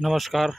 નમસ્કાર.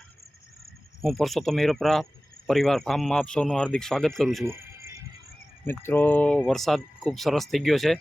હું પરસોત્તમ હિરપરા, પરિવાર ફાર્મમાં આપ સૌનું હાર્દિક સ્વાગત કરું છું. મિત્રો, વરસાદ ખૂબ સરસ થઈ ગયો છે.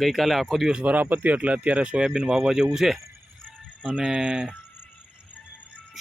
ગઈકાલે આખો દિવસ વરાપ હતી એટલે અત્યારે સોયાબીન વાવવા જેવું છે. અને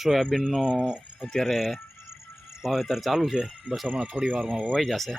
સોયાબીનનો અત્યારે વાવેતર ચાલુ છે. બસ હમણાં થોડી વારમાં વવાઈ જશે.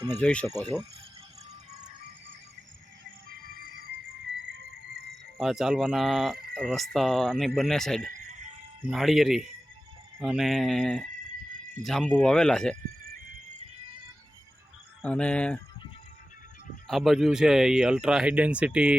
તમે જોઈ શકો છો. આ ચાલવાના રસ્તાની બંને સાઈડ નાળિયેરી અને જાંબુ વાવેલા છે. અને આ બાજુ છે એ ultra high density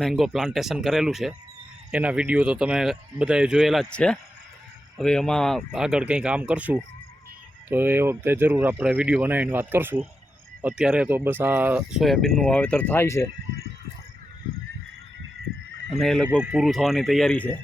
mango plantation કરેલું છે. એના વીડિયો તો તમે બધાએ જોયેલા જ છે. હવે એમાં આગળ કંઈ કામ કરશું તો એ વખતે જરૂર આપણે વીડિયો બનાવીને વાત કરશું. અત્યારે તો બસ આ સોયાબીનનું વાવેતર થાય છે. અને એ લગભગ પૂરું થવાની તૈયારી છે.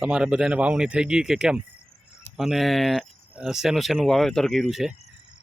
તમારે બધાને વાવણી થઈ ગઈ કે કેમ? અને શેનું શેનું વાવેતર કર્યું છે?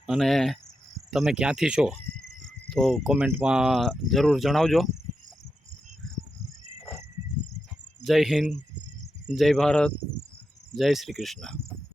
અને તમે ક્યાંથી છો? તો કોમેન્ટમાં જરૂર જણાવજો. જય હિન્દ, જય ભારત, જય શ્રી કૃષ્ણ.